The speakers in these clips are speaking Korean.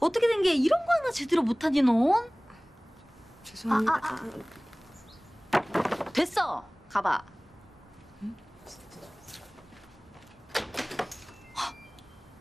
어떻게 된 게 이런 거 하나 제대로 못하니 넌? 죄송합니다. 아, 됐어. 가봐.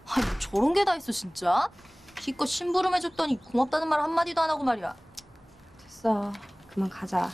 아니 뭐 저런 게 다 있어 진짜? 기껏 심부름 해줬더니 고맙다는 말 한마디도 안 하고 말이야 됐어. 그만 가자.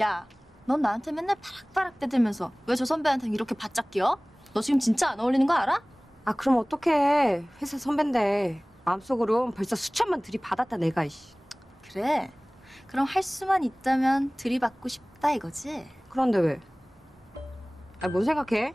야, 넌 나한테 맨날 파락파락 대들면서 왜 저 선배한테 이렇게 바짝 끼어? 너 지금 진짜 안 어울리는 거 알아? 아 그럼 어떡해. 회사 선배인데 마음속으로 벌써 수천만 들이받았다 내가. 이씨. 그래 그럼 할 수만 있다면 들이받고 싶다 이거지? 그런데 왜? 아 뭔 생각해?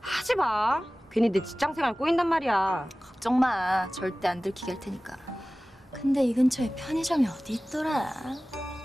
하지 마. 괜히 내 직장 생활 꼬인단 말이야. 걱정 마 절대 안 들키게 할 테니까 근데 이 근처에 편의점이 어디 있더라?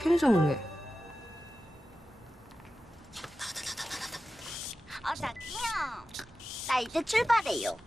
편의점은 왜? 어, 자기요. 나 이제 출발해요.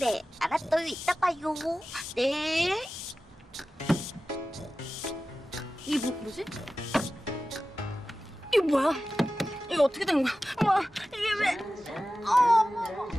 네, 알았어요. 이따 봐요. 네. 이게 뭐, 뭐지? 이거 뭐야? 이거 어떻게 된 거야? 어머, 이게 왜? 어, 어머, 어머.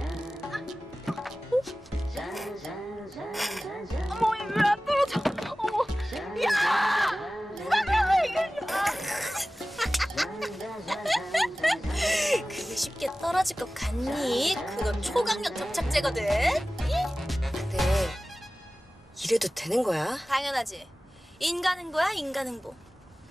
그게 쉽게 떨어질 것 같니? 그건 초강력 접착제거든 근데 이래도 되는 거야? 당연하지 인간응보야 인간응보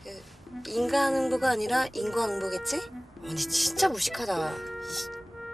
그 인간응보가 아니라 인과응보겠지? 언니 진짜 무식하다.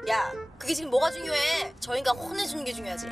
야, 그게 지금 뭐가 중요해? 저 인간 혼내주는 게 중요하지.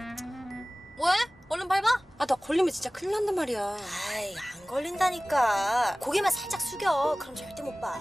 뭐해? 얼른 밟아. 아 나 걸리면 진짜 큰일 난단 말이야. 아이, 안 걸린다니까. 고개만 살짝 숙여. 그럼 절대 못 봐.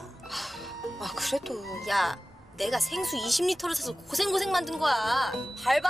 아 그래도 야, 내가 생수 20리터를 사서 고생고생 만든 거야. 밟아!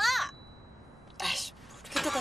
아이씨 모르겠다가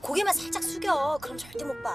고개만 살짝 숙여. 그럼 절대 못 봐.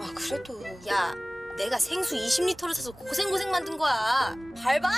아 그래도 야, 내가 생수 20리터를 사서 고생고생 만든 거야. 밟아!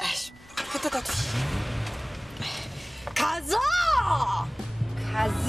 아이씨 모르겠다가 가자! 참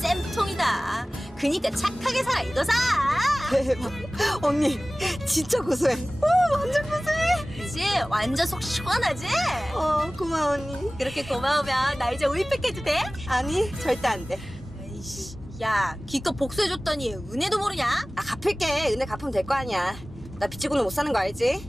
쌤통이다. 그니까 착하게 살아 이거사. 언니 진짜 고소해. 그지? 완전 속 시원하지? 어 고마워 언니. 그렇게 고마우면 나 이제 우입팩해도 돼? 아니 절대 안 돼. 에이씨. 야, 기껏 복수해줬더니 은혜도 모르냐? 아 갚을게. 은혜 갚으면 될 거 아니야. 나 빚지고는 못 사는 거 알지?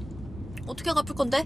어떻게 갚을 건데?